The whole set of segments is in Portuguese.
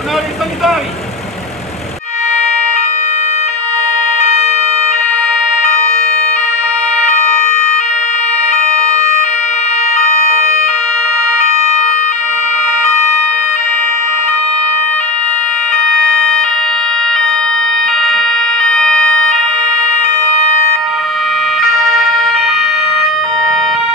Funcionários sanitários.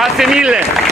Grazie mille.